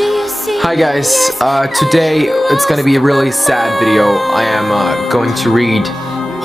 Hi guys, uh, today it's gonna be a really sad video. I am uh, going to read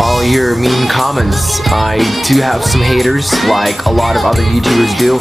all your mean comments. I do have some haters, like a lot of other YouTubers do,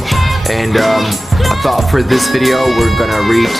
and um, I thought for this video we're gonna read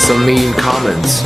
some mean comments.